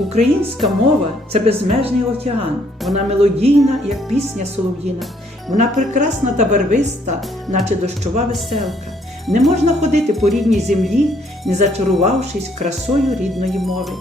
Українська мова це безмежний океан. Вона мелодійна, як пісня солов'їна. Вона прекрасна та барвиста, наче дощова веселка. Не можна ходити по рідній землі, не зачарувавшись красою рідної мови.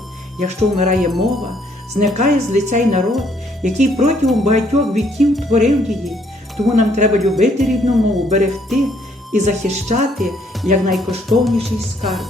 Якщо вмирає мова, зникає з лиця й народ, який протягом багатьох віків творив її. Тому нам треба любити рідну мову, берегти і захищати як найкоштовніший скарб.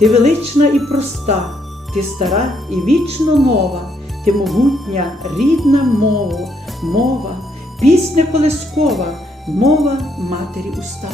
Ти велична і проста, ти стара і вічно нова, ти могутня, рідна мова, мова, пісня колискова, мова матері уста.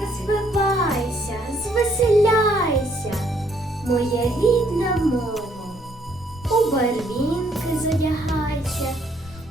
Розвивайся, звеселяйся, моя рідна мова. У барвінки задягайся,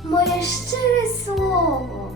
моє щире слово,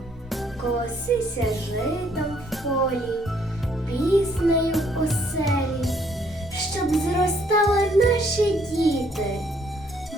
колосися житом в полі, щоб зростали наші діти,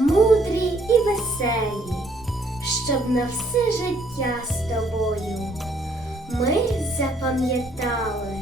мудрі і веселі, щоб на все життя з тобою. Ми запам'ятали,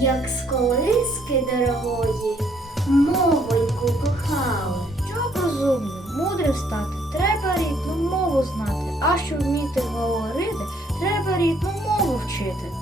як з колиски дорогої мовоньку кохали. Щоб розумним, мудрим стати, треба рідну мову знати, а щоб вміти говорити, треба рідну мову вчити.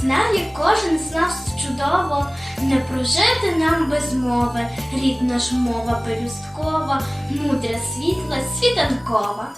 Знає кожен з нас чудово, не прожити нам без мови. Рідна ж мова пелюсткова, мудра світла, світанкова.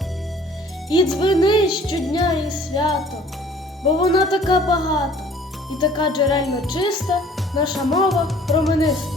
І дзвени щодня і свято, бо вона така багата і така джерельно чиста, наша мова промениста.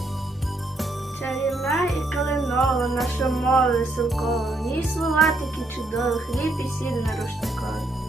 Чарівна і калинова, наша мова веселкова, в ній слова такі чудові, хліб і сіль на рушникові.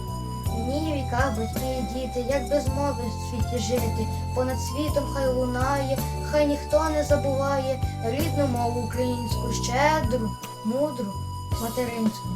Ні віка, батьки і діти, як без мови в світі жити, понад світом хай лунає, хай ніхто не забуває рідну мову українську, щедру, мудру, материнську.